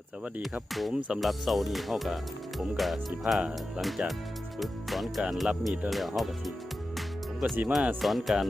ก็สวัสดีครับผมสำหรับเสาร์นี้เฮากับผมกับสีผ้าหลังจากฝึกสอนการรับมีดได้แล้วเฮากับสิผมก็สีมาสอนการ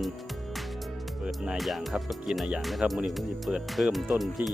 เปิดนายยางครับก็กินนายยางนะครับมื้อนี้ผมสิเปิดเพิ่มต้นที่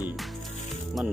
มัน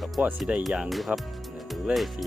กับพ่อสิได้ยางอยู่ครับเนี่ยถึงเลยสิ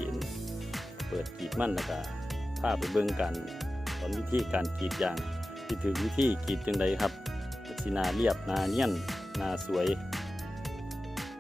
เปิดกีดมันแล้วก็พาไปเบิ่งกันสอนวิธีการกีดยางที่ถึงวิธีกีดจังใดครับสินาเรียบนาเนียนนาสวย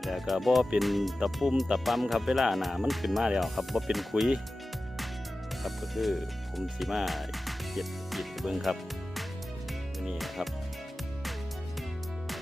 แล้วก็บ่เป็นตะปุ่มตะปั๊มครับเวลาหนามันขึ้นมาแล้วครับบ่เป็นคุยครับก็คือผมสิมาเก็บกิดเบิ่งครับนี่นะครับ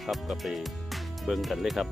ครับก็ไปเบิ่งกันเลยครับ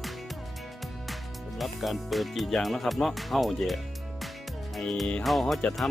สำหรับการเปิดกรีดยางนะครับเนาะเฮาเจะให้เฮาเฮาจะท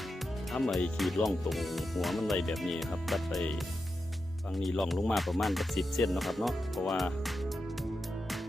ำทำไอ้ขีดร่องตรงหัวมันไว้แบบนี้ครับตัดไปฝั่งนี้ร่องลงมาประมาณสักสิบเส้นนะครับเนาะเพราะว่า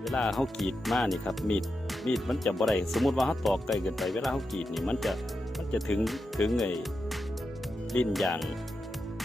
เวลาเขากรีดมานี่ครับมีดมีดมันจะบ่ได้สมมติว่าเขาตอกไกลเกินไป เวลาเขากรีดนี่มันจะมันจะถึงถึงไอ้ลิ้นยาง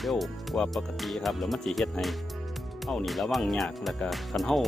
เร็วกว่าปกติครับแล้วมันสิเฮ็ดให้เฮานี่ระวังยากแล้วก็คันเฮา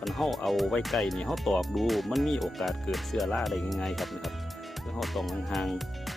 คันเฮาเอาไว้ใกล้นี่เฮาตอกดูมันมีโอกาสเกิดเสื้อราได้ง่ายๆครับนะครับคือเฮาต้องห่าง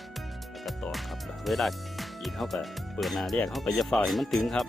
ๆแล้วก็ตอกครับเวลากรีดเฮาก็เปิดหน้าแรกเฮาก็อย่าฝ่าให้มันถึงครับ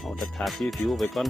เอาต่ทาผิวๆไปก่อน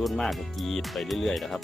รุ่นมากก็กรีดไปเรื่อยๆนะครับ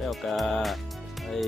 แล้วก็ไอ้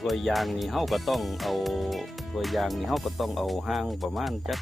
ตัวยางนี่เฮาก็ต้องเอาตัวยางนี่เฮาก็ต้องเอาห่างประมาณจัก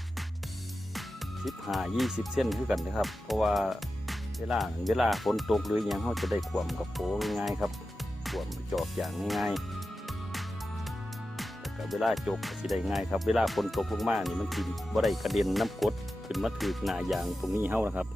สิบห้ายี่สิบเส้นคือกันนะครับ เพราะว่าเวลาเวลาฝนตกหรือยังเฮาจะได้ขวมกับโปง่ายๆครับขวมจอกอย่างง่ายๆ แล้วก็เวลาจกก็สิได้ง่ายครับ เวลาฝนตกลงมานี่มันสิบ่ได้กระเด็นน้ำกดขึ้นมาถือหนายางตรงนี้เฮานะครับ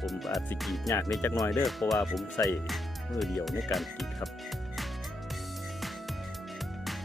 ผมอาจสิกรีดยากในจักหน่อยเด้อเพราะว่าผมใส่มือเดียวในการกรีดครับ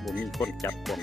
ผมมีคนจับกล่อง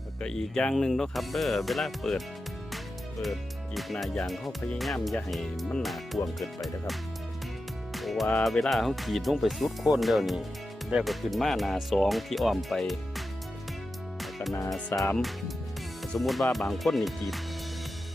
แล้วก็อีกอย่างหนึ่งนะครับเด้อเวลาเปิดเปิด กรีดหนายางเขาพยายามอย่าให้มันหนากวงเกินไปนะครับ เพราะว่าเวลาเขากรีดลงไปสุดโคนเดียวนี่แล้วก็ขึ้นมาหนาสองที่อ้อมไปแล้วก็หนาสามสมมุติว่าบางคนนี่กรีด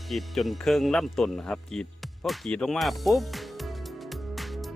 กรีดจนเครื่องล่ำต้นนะครับกรีดพอกรีดลงมาปุ๊บ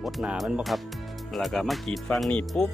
หมดหนามันบ่ครับแล้วก็มากรีดฟังนี่ปุ๊บ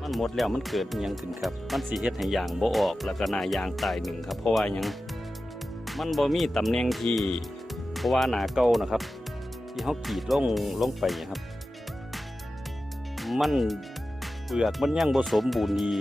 มันหมดแล้วมันเกิดยังขึ้นครับ มันสีเฮ็ดให้ยางบ่ออก แล้วก็หนายางตายหนึ่งครับ เพราะว่ายัง มันบ่มีตำแหน่งที่เพราะว่าหนาเก่านะครับ ที่เขากรีดลงลงไปนะครับ มันเปลือกมันยังบ่สมบูรณ์ดี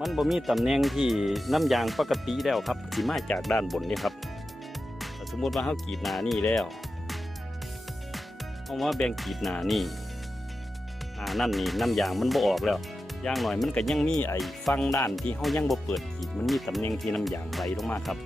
มันบ่มีตำแหน่งที่น้ำยางปกติแล้วครับสิมาจากด้านบนนี่ครับสมมติว่าเขากรีดหนานี่แล้วเอามาแบ่งกรีดหนานี่หนานั่นนี่น้ำยางมันบ่ออกแล้ว อย่างหน่อยมันก็ยังมีไอ้ฟังด้านที่เขายังบ่เปิดขีดมันมีตำแหน่งที่น้ำยางไหลลงมาครับ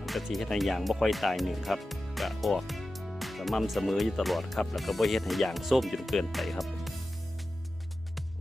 มันก็สิเฮ็ดให้ยางบ่ค่อยตายหนึ่งครับก็ออกสม่ำเสมออยู่ตลอดครับ แล้วก็บ่เฮ็ดให้ยางส้มจนเกินไปครับ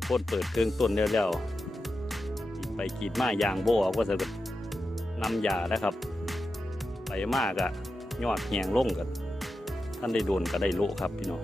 คนเปิดเครื่องต้นแล้วแล้วไปกีดมายางบ่ออกว่าจะนำยานะครับ ไปมากอะยอดแหงลงกันท่านได้โดนก็ได้โลครับพี่น้อง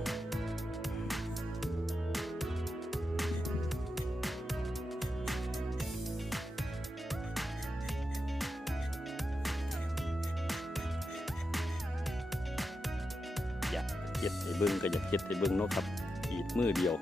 อยากเฮ็ดให้เบิ่งก็อยากเฮ็ดให้เบิ่งเนาะครับอีดมือเดียว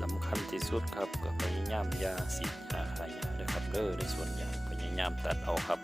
สำคัญที่สุดครับก็พยายามยาสีดยาขายาเด้อครับเด้อในส่วนยางพยายามตัดเอาครับ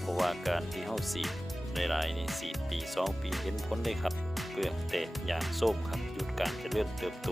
เพราะว่าการที่เฮาสีดหลายๆนี่สีดปีสองปีเห็นผลเลยครับเปลือกแตกยางส้มครับหยุดการเจริญเติบโต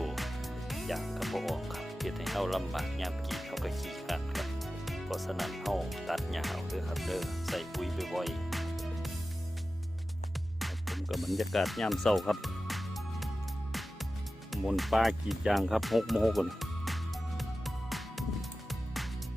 ยางก็บ่ออกครับเฮ็ดให้เฮาลำบากยามกีดเฮาก็ขี้คร้านครับเพราะฉะนั้นเฮาตัดหญ้าเอาเด้อครับเด้อใส่ปุ๋ยบ่อยๆ กับบรรยากาศยามเช้าครับ มนป้ากรีดยางครับหกโมงกัน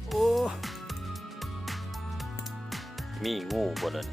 โอ้ มีงูบ่เลย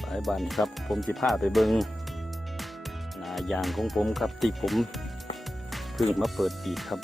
ไปบ้านครับ ผมสิพาไปเบิงหนายยางของผมครับที่ผมเพิ่งมาเปิดปีกครับ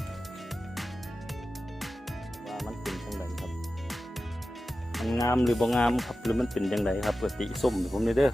งามหรือบ่งามครับหรือมันเป็นจังไดครับปกติส้มผมเด้อเด้อ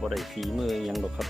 บ่ได้ฝีมืออยังดอกครับ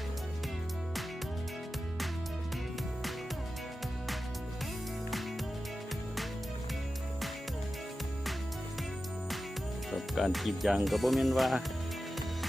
การกรีดยางก็บ่แม่นว่า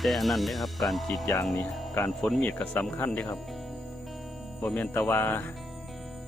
แต่อันนั้นเด้ครับ การกรีดยางนี่การฝนมีดก็สำคัญเด้ครับบ่แม่นแต่ว่า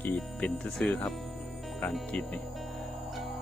กีดเป็นซื่อครับ การกรีดนี่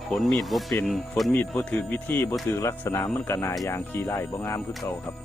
ฝนมีดบ่เป็นฝนมีดบ่ถือวิธีบ่ถือลักษณะมันก็นายางขี้ไล่บ่งามคือเก่าครับ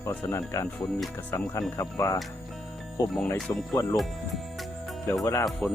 เพราะฉะนั้นการฝนมีดก็สำคัญครับว่าคบมองไหนสมควรลบเดี๋ยวเวลาฝน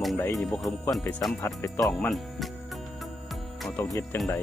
มองไหนนี่บ่สมควรไปสัมผัสไปต้องมันเราต้องเฮ็ดจังได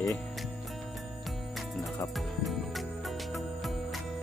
นะครับ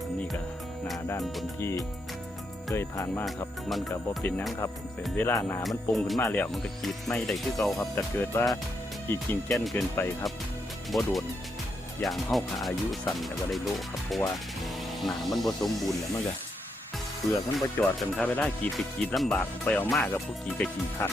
อันนี้ก็หนาด้านบนที่ เคยผ่านมาครับ มันก็บ่เป็นหยังครับเป็นเวลาหนามันปรุงขึ้นมาแล้ว มันก็กรีดไม่ได้คือเก่าครับแต่เกิดว่ากรีดกินแก้นเกินไปครับบ่โดนอย่างเฮาขาอายุสั้นแล้วก็ได้โลครับเพราะว่าหนามันบ่สมบูรณ์แล้วมันก็เปลือกมันบ่จอดกันครับเวลากีดไปกีดลำบากไปเอามากกับผู้กรีดไปกีดพัน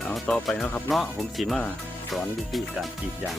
เอาต่อไปนะครับเนาะผมสิมาสอนวิธีการกีดอย่าง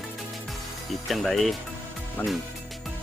กีดจังไดมัน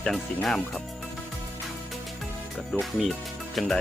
จังสีงามครับ กระดกมีด จังได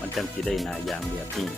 มันจังสีได้นายางแบบนี้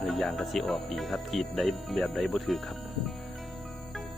ในยางก็สิออกดีครับกรีดใดแบบใดบ่ถือครับ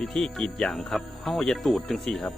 วิธีกรีดยางครับเฮาอย่าตูดจังสี่ครับ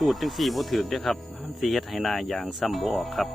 ตูดจังสี่บ่ถือเด้ครับมันสิเฮ็ดให้นายางซ้ำบ่ออกครับ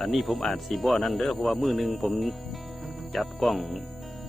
อันนี้ผมอาจสีบ่อนั่นเด้อเพราะว่ามือหนึ่งผมจับกล้อง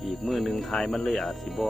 อีกมือหนึ่งทายมันเลยอาจสิบอ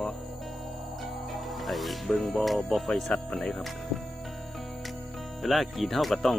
ไอเบิงบอบอไฟสัตว์ปานไหนครับ เวลากรีดเท่าก็ต้อง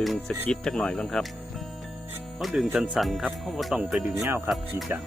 ดึงสกิดจักหน่อยก่อนครับเขาดึงสันๆครับเขาบ่ต้องไปดึงเงาครับกรีดจัง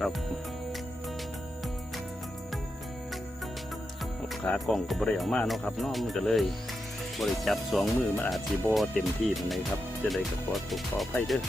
ครับขากล่องก็บริเอามาเนาะครับน้อมันก็เลยบริจับสองมือมันอาจสีโบเต็มที่มันเลยครับ จะได้กับขอถูกขออภัยเด้อ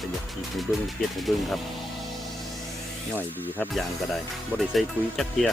จะอยากขีดให้เบิ้งเปียดให้เบิ้งครับ ย่อยดีครับยางก็ได้บริใส่ปุ๋ยจักเทีย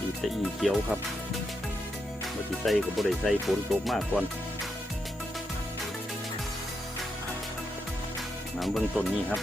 อีต่อีเขียวครับบริใส่กับบริใส่ฝนตกมากก่อนน้ำเบื้องต้นนี้ครับ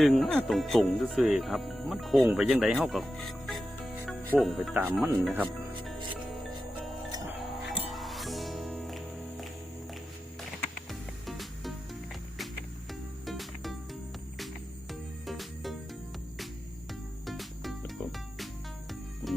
ดึงมาตรงๆซื่อๆครับ มันโค้งไปยังไงเฮากับโค้งไปตามมันนะครับ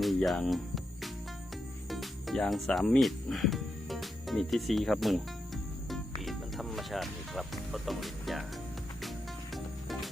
นี่ยางยางสามมีด มีดที่สี่ครับมึงปีดมันธรรมชาตินี่ครับก็ต้องลิ้นยา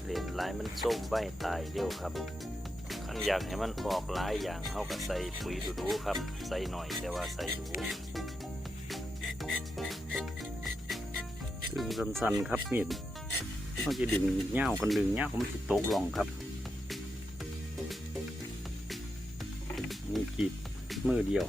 เลนลายมันส้มใบตายเร็วครับขันอยากให้มันออกหลายอย่างเขาก็ใส่ปุ๋ยดูๆครับ ใส่หน่อยแต่ว่าใส่ดูดึงสันๆครับมีดเขาจะดึงเง่ากันดึงเง่ามันสิตกลงครับ มือเดียว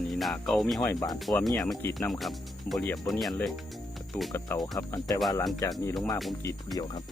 นนี้หนาเกามีห้อยบานเพราะว่าเมียมากรีดน้ำครับบเรียบบเนียนเลยกระตูกระเตาครับ อันแต่ว่าหลังจากนี้ลงมาผมกรีดผู้เดียวครับ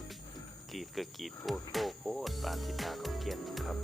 กรีดก็กรีดโพดโพดโพดปานสิทาเขาเกียนครับ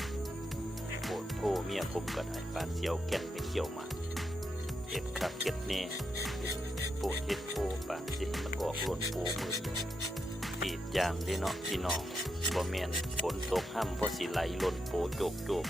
โพดโพเมียผมก็ได้ปานเสียวแก่นไปเขี่ยวมาเห็ดครับเห็ดเน่ เฮ็ดโพดเห็ดโพปานสิมันออกหล่นโพมือเดียวกรีดยางเด้เนาะพี่น้องบ่แมนฝนตกห้ำเพราะสิไหลหล่นโพโจกโจก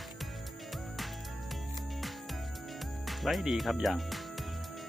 ไว้ดีครับอย่าง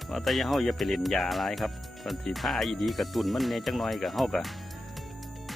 ว่าแต่ยังเฮาอย่าไปเล่นยาอะไรครับบางทีท่าอีดีกระตุนมันเนี่ยจังน้อยกับเฮากับ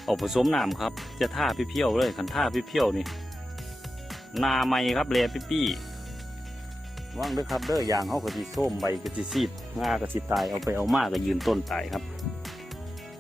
เอาผสมน้ำครับ จะท่าพี่เพี้ยวเลยขันท่าพี่เพี้ยวนี่นาไม่ครับแลปี้ ว่างเด้อครับเด้อยางเฮาก็สิส้มใบก็สิซีดงาก็สิตายเอาไปเอามากก็ยืนต้นตายครับ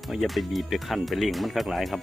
เราอย่าไปบีบไปขั้นไปเลี้ยงมันคักหลายครับ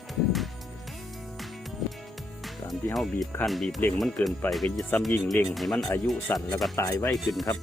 การที่เฮาบีบขั้นบีบเร่งมันเกินไปก็ยิ่งซ้ำยิ่งเร่งให้มันอายุสั้นแล้วก็ตายไวขึ้นครับ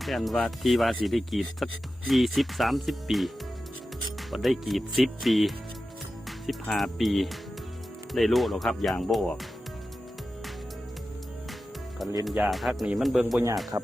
แทนว่าทีว่าสิได้กีดสักยี่สิบสามสิบปีก็ได้กีดสิบปีสิบห้าปี ได้รู้แล้วครับยางบ่ออก การเรียนยาคักนี้มันเบิ่งบ่ยากครับ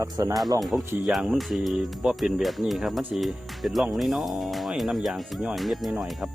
ลักษณะร่องของขี่ยางมันสีบ่เป็นแบบนี้ครับ มันสีเป็นร่องน้อยๆน้ำยางสีย่อยเม็ดน้อยๆครับ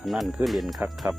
อันนั้นคือเรียนคักครับ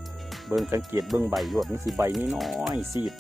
เบิ่งสังเกตเบิ่งใบยอดมันสีใบน้อยๆซีด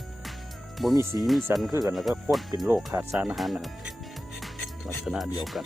บ่มีสีมีสันคือกันแล้วก็โคตรเป็นโรคขาดสารอาหารนะครับ ลักษณะเดียวกัน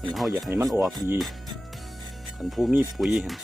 มันเฮาอยากให้มันออกดีคันผู้มีปุ๋ยหั่น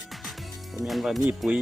บ่แม่นว่ามีปุ๋ย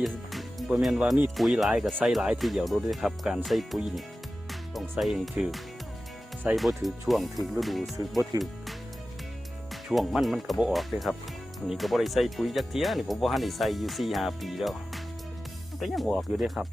บ่แม่นว่ามีปุ๋ยหลายก็ใส่หลายทีเดียวโดด้วยครับ การใส่ปุ๋ยนี่ต้องใส่ให้ถือใส่บ่ถือช่วงถือฤดูถือบ่ถือช่วงมันมันก็บ่ออกเลยครับนนี้ก็บ่ได้ใส่ปุ๋ยจักเทียนี่ผมบ่ทันได้ใส่อยู่4 5ปีแล้วก็ยังออกอยู่ด้วยครับ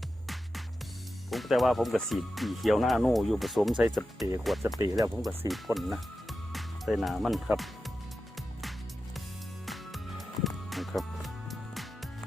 ผมแต่ว่าผมก็สีดอีเขียวหน้าโน่อยู่ผสมใส่สเปรย์ขวดสเปรย์แล้วผมก็สีดพ่นนะใส่หนามันครับนะครับ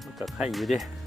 มันก็ไข่อยู่เดิย่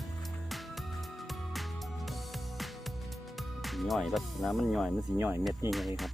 อยลักษณะมันย่อยมันสิย่อยเม็ดนี่ไงครับ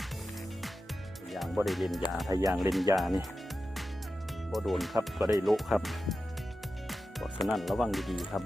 ยางบ่ได้เล่นยาถ้ายางเล่นยานี่บ่โดนครับก็ได้โละครับเพราะฉะนั้นระวังดีๆครับ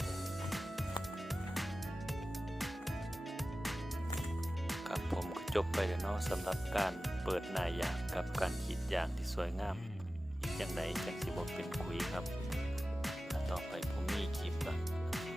ครับผมก็จบไปแล้วเนาะสำหรับการเปิดหนายางกับการขีดยางที่สวยงามอีกอย่างใดจังสิบเป็นคุยครับ ต่อไปผมมีคลิปอะ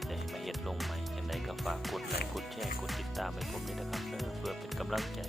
ได้มาเห็ดลงใหม่ อย่างก็ฝากกดไลค์กดแชร์กดติดตามให้ผมด้วยนะครับเด้อเพื่อเป็นกำลังใจ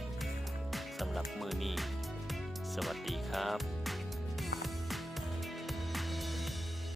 สำหรับมือนี้ สวัสดีครับ